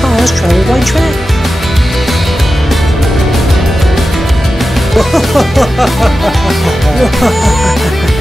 Cars travel by track.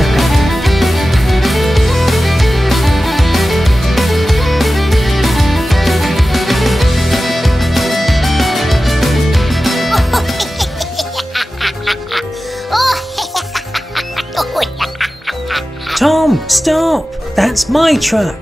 stop! That's my truck.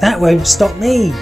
That won't stop me.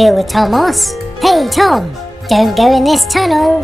Deal with Thomas. Hey, Tom, don't go in this tunnel.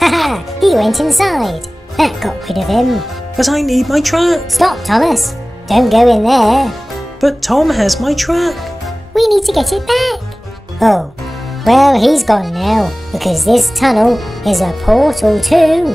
Haha, he went inside. That got rid of him. But I need my truck. Stop, Thomas. Don't go in there. But Tom has my truck. We need to get it back. Oh, well, he's gone now because this tunnel is a portal to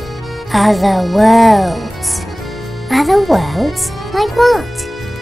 other worlds. Other worlds? Like what?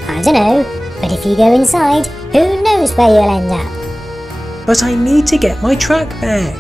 I don't know, but if you go inside, who knows where you'll end up? But I need to get my truck back.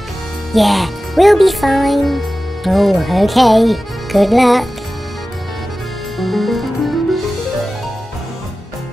Yeah, we'll be fine. Oh, okay. Good luck.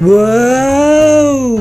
Whoa!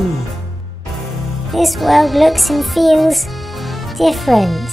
This world looks and feels different.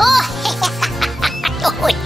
Oh, oh,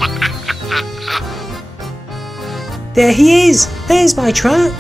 There he is! There's my truck!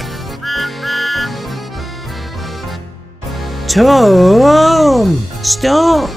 Tom! Stop!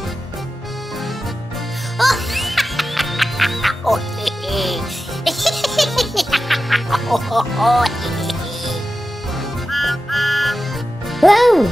Whoa!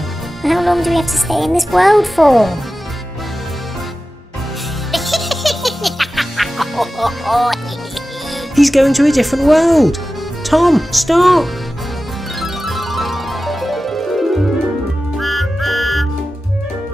How long do we have to stay in this world for? He's going to a different world! Tom, stop!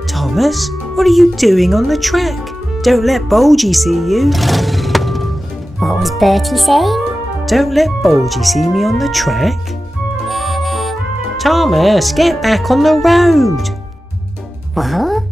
Thomas, what are you doing on the track? Don't let Bulgy see you. What was Bertie saying? Don't let Bulgy see me on the track. Thomas, get back on the road! What?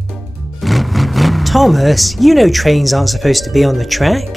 Thomas, you know trains aren't supposed to be on the track.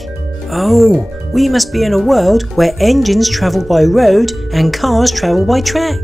Oh, we must be in a world where engines travel by road and cars travel by track.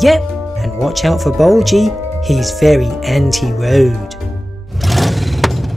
Yep, and watch out for Bulgy, he's very anti-road.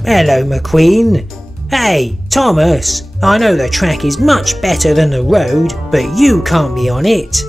Hello, McQueen. Hey, Thomas, I know the track is much better than the road, but you can't be on it.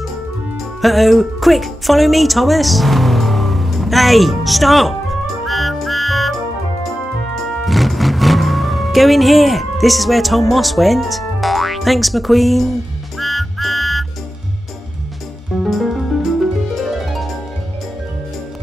Uh-oh, quick, follow me, Thomas. Hey, stop! Go in here. This is where Tom Moss went. Thanks, McQueen.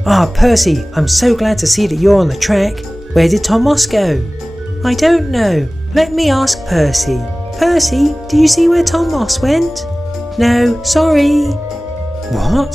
Ah, Percy, I'm so glad to see that you're on the track. Where did Tom Moss go? I don't know. Let me ask Percy. Percy, do you see where Tom Moss went? No, sorry. What?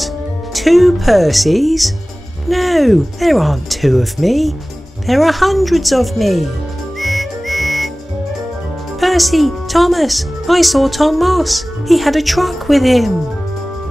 Two Percys? No, there aren't two of me. There are hundreds of me. Percy, Thomas, I saw Tom Moss. He had a truck with him.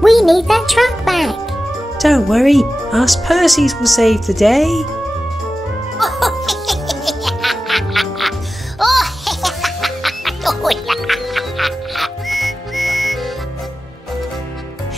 We need that truck back. Don't worry, us Percys will save the day.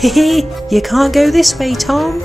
Hehe, you can't go this way, Tom.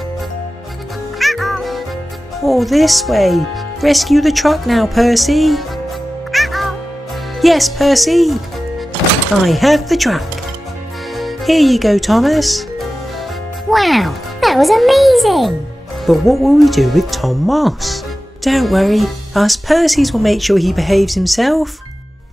Or this way. Rescue the truck now, Percy. Yes, Percy! I have the track. Here you go, Thomas. Wow, that was amazing! But what will we do with Tom Moss? Don't worry, us Percy's will make sure he behaves himself.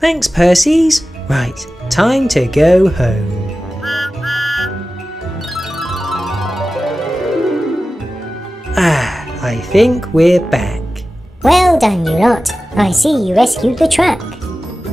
Thanks, Percy's. Right, time to go home. Ah, I think we're back. Well done, you lot. I see you rescued the track.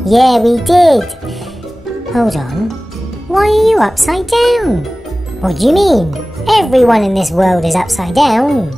Yeah, we did. Hold on. Why are you upside down? What do you mean? Everyone in this world is upside down.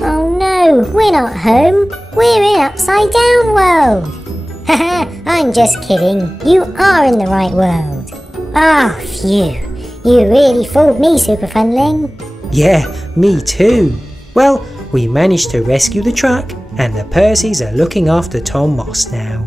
Oh no, we're not home. We're in upside down world. Haha, I'm just kidding. You are in the right world. Ah, oh, phew. You really fooled me, Super Funling. Yeah, me too. Well, we managed to rescue the truck and the Percys are looking after Tom Moss now.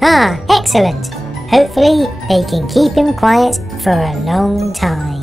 Ah, excellent. Hopefully they can keep him quiet for a long time.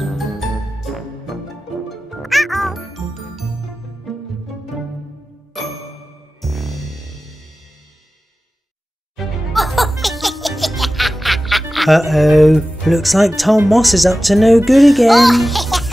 Uh-oh, Uh-oh. looks like Tom Moss is up to no good again.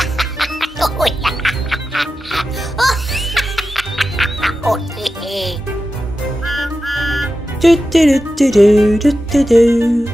do do do do do do do.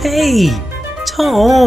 hey, Tom.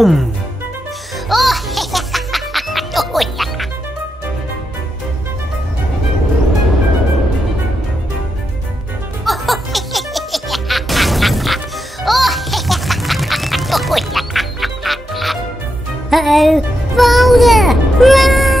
Boulder! Run!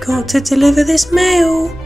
Got to deliver this mail.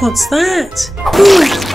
What's that? Ooh.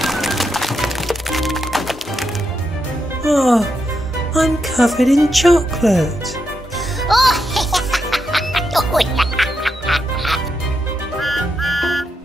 Covered in chocolate.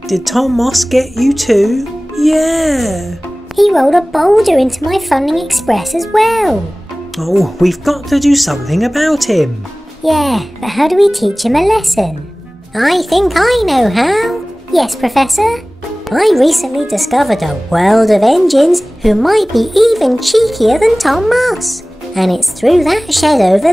Did Tom Moss get you too? Yeah. He rolled a boulder into my Funling Express as well. Oh, we've got to do something about him. Yeah, but how do we teach him a lesson? I think I know how. Yes, Professor? I recently discovered a world of engines who might be even cheekier than Tom Moss. And it's through that shed over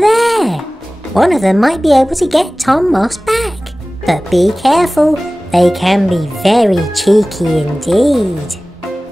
there. One of them might be able to get Tom Moss back. But be careful, they can be very cheeky indeed.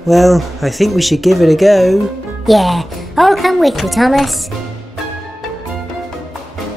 Well, I think we should give it a go. Yeah, I'll come with you, Thomas.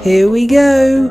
Here we go.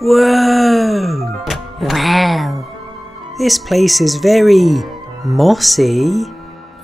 Whoa! Wow. This place is very mossy.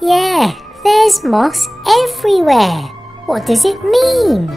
Yeah, there's moss everywhere. What does it mean?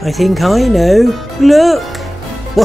I think I know. Look!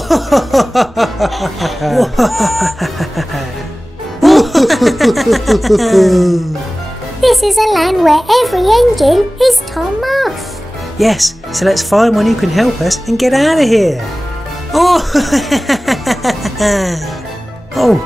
this is a land where every engine is Tom Moss. Yes, so let's find one who can help us and get out of here. Oh! oh,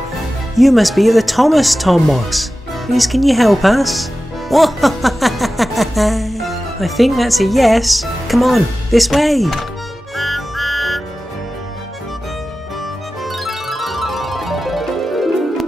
you must be the Thomas Tom Moss. Please can you help us? I think that's a yes. Come on, this way.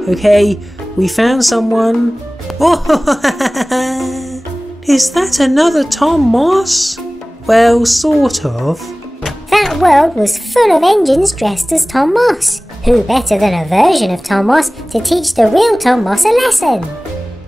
Okay, we found someone. Is that another Tom Moss? Well, sort of. That world was full of engines dressed as Tom Moss. Who better than a version of Tom Moss to teach the real Tom Moss a lesson?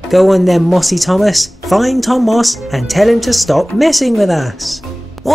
Go on then, Mossy Thomas. Find Tom Moss and tell him to stop messing with us.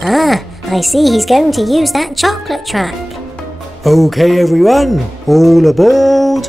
ah, I see he's going to use that chocolate track. Okay, everyone, all aboard.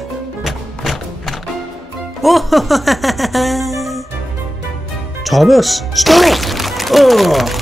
Thomas, stop! Oh.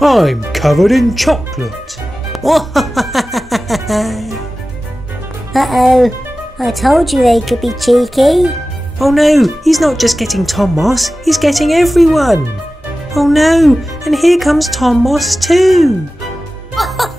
I'm covered in chocolate. Uh-oh, I told you they could be cheeky. Oh no, he's not just getting Tom Moss, he's getting everyone. Oh no, and here comes Tom Moss too.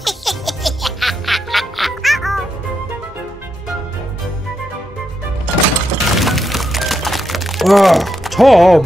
Ah, Tom,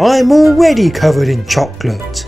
I'm already covered in chocolate.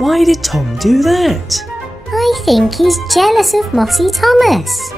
Why did Tom do that? I think he's jealous of Mossy Thomas.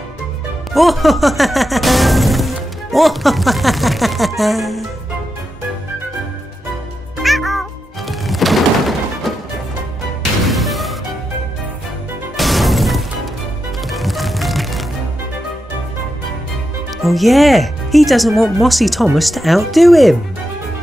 Oh yeah, he doesn't want Mossy Thomas to outdo him.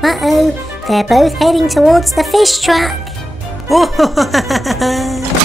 Uh oh, they're both heading towards the fish truck.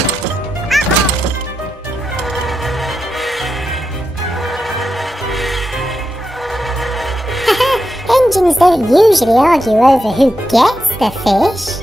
Don't usually argue over who gets the fish.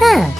Oh,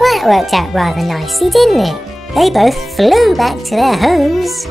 that worked out rather nicely, didn't it? They both flew back to their homes.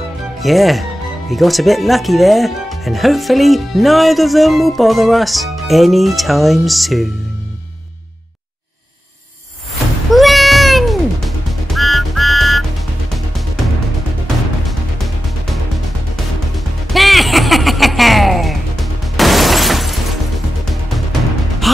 yeah, we got a bit lucky there, and hopefully neither of them will bother us anytime soon.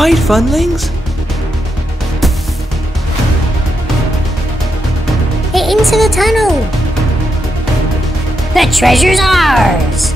Hide, Funlings! Get into the tunnel! The treasure's ours!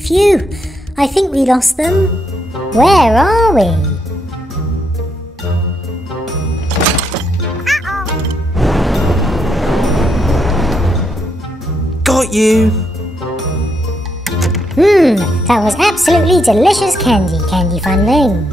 Phew! I think we lost them. Where are we? Got you! Hmm, that was absolutely delicious candy, Candy Funling.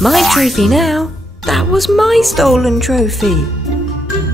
My trophy now. That was my stolen trophy.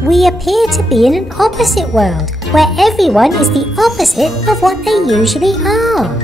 We appear to be in an opposite world, where everyone is the opposite of what they usually are.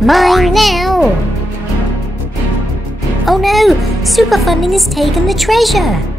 Mine now! Oh no! Super Funling has taken the treasure!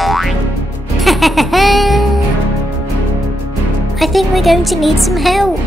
I think we're going to need some help.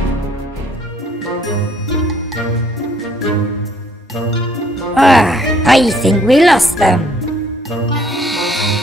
Ah, I think we lost them.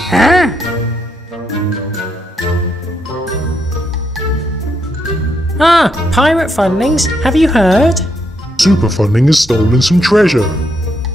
Huh? Ah, Pirate Funlings, have you heard? Super Funling has stolen some treasure.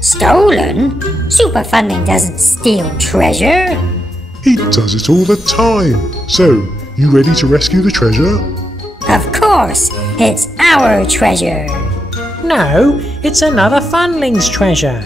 Stolen? Super Funling doesn't steal treasure. He does it all the time. So, you ready to rescue the treasure? Of course, it's our treasure. No, it's another Funlings treasure.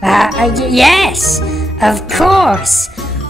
Uh, uh, yes, of course.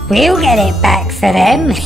We'll get it back for them.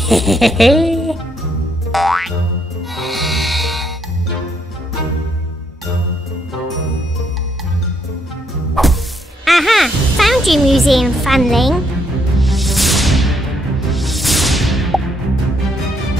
Aha! Found you, Museum Funling!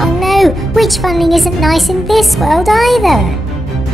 Oh no! Witch Funling isn't nice in this world either!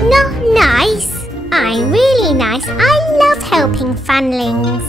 Not nice? I'm really nice. I love helping Funlings.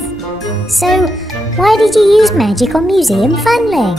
So, why did you use magic on Museum Funling?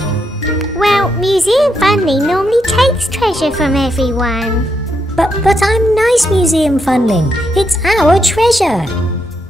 Well, Museum Funling normally takes treasure from everyone. But, but I'm nice, Museum Funling. It's our treasure.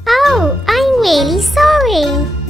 Oh, I'm really sorry.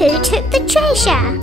Who took the treasure?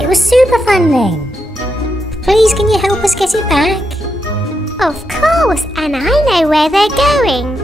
It was Super Funling. Please can you help us get it back? Of course, and I know where they're going.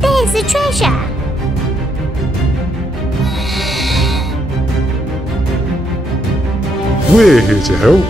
There's the treasure. We're here to help.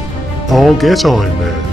I'll get Iron Man.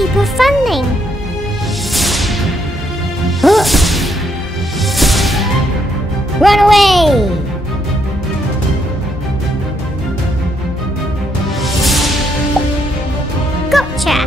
I'll get super Funling. Run away! Gotcha!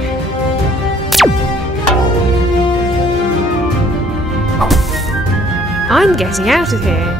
I'm getting out of here.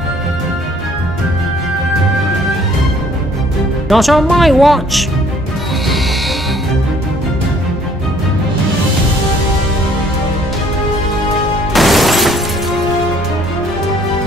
Not on my watch!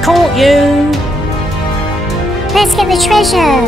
Caught you! Let's get the treasure.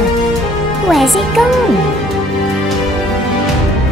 Where's it gone?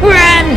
Run!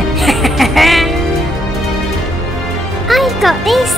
I've got this.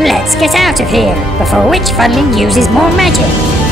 Let's get out of here before Witch Funling uses more magic.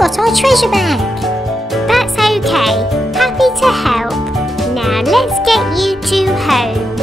Got our treasure back. That's okay. Happy to help. Now let's get you two home.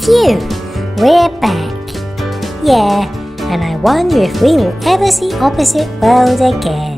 Phew, we're back. Yeah, and I wonder if we will ever see opposite world again.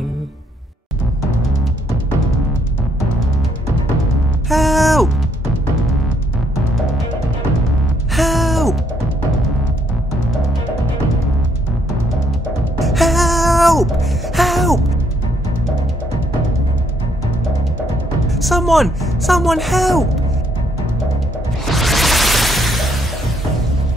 Someone! Someone help!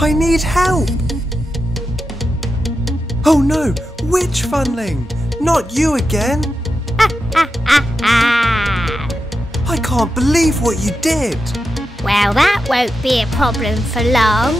I need help! Oh no! Witch Funling! Not you again! I can't believe what you did! well, that won't be a problem for long.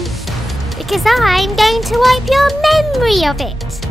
Because I'm going to wipe your memory of it.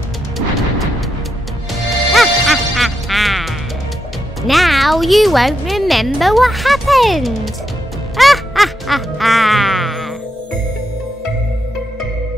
Now you won't remember what happened.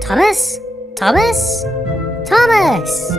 Thomas? Thomas? Thomas!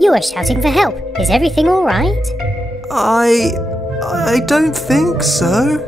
You were shouting for help. Is everything alright? I. I don't think so.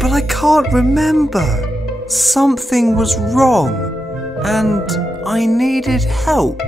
But I can't remember. Something was wrong. And I needed help.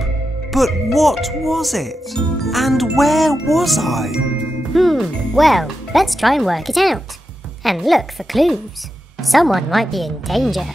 But what was it? And where was I? Hmm, well, let's try and work it out. And look for clues. Someone might be in danger.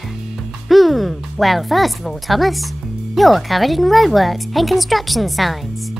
Hmm, well, first of all, Thomas, you're covered in roadworks and construction signs.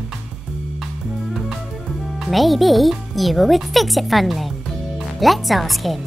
Maybe you were with Fix It Funling. Let's ask him.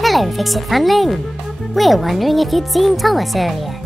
Hello, Fix It Funling. We're wondering if you'd seen Thomas earlier.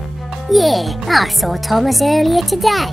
Yeah, I saw Thomas earlier today.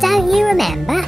Don't you remember?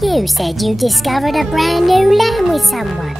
You said you discovered a brand new land with someone.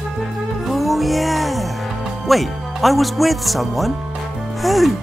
Oh, yeah. Wait, I was with someone? Who?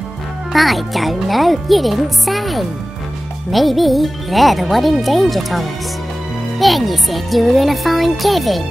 I don't know, you didn't say. Maybe they're the one in danger, Thomas. Then you said you were going to find Kevin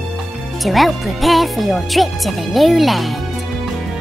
to help prepare for your trip to the new land.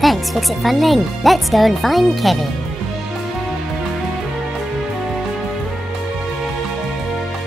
Thanks, Fix It Funling. Let's go and find Kevin.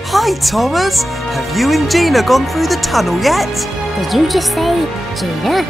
Hi, Thomas. Have you and Gina gone through the tunnel yet? Did you just say Gina?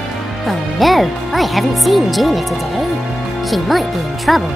Oh no, I haven't seen Gina today. She might be in trouble.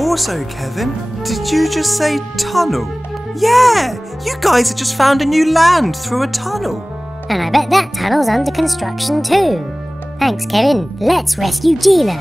Also, Kevin, did you just say tunnel? Yeah, you guys have just found a new land through a tunnel. And I bet that tunnel's under construction too. Thanks, Kevin. Let's rescue Gina.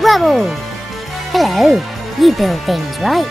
Rubble! Hello. You build things, right?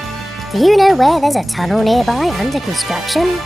Do you know where there's a tunnel nearby under construction?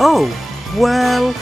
Oh, well,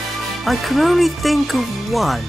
I can only think of one.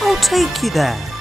I'll take you there.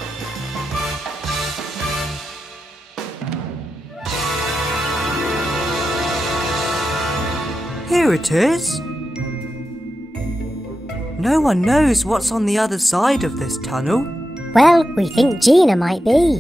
Here it is. No one knows what's on the other side of this tunnel. Well, we think Gina might be.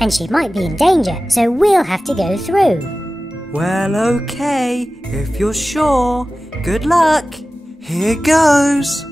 And she might be in danger, so we'll have to go through. Well, okay, if you're sure. Good luck. Here goes.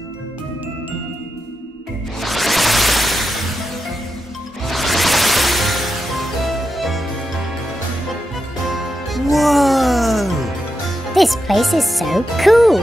This place is so cool.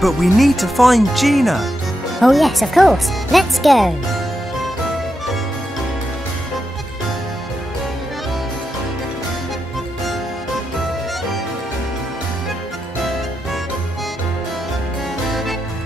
But we need to find Gina. Oh, yes, of course. Let's go.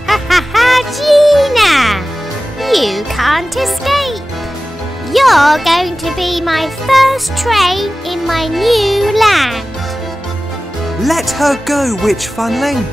Ha ha ha, Gina! You can't escape. You're going to be my first train in my new land. Let her go, Witch Funling.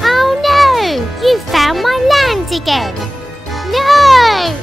Oh no! You found my land again. No!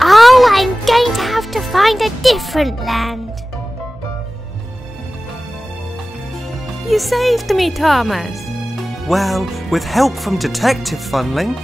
Oh, I'm going to have to find a different land. You saved me, Thomas. Well, with help from Detective Funling.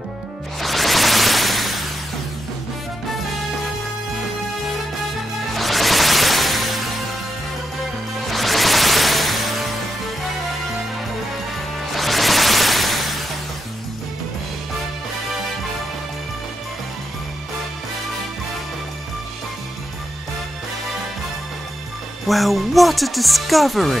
What a discovery!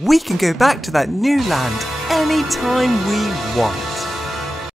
We can go back to that new land anytime we want.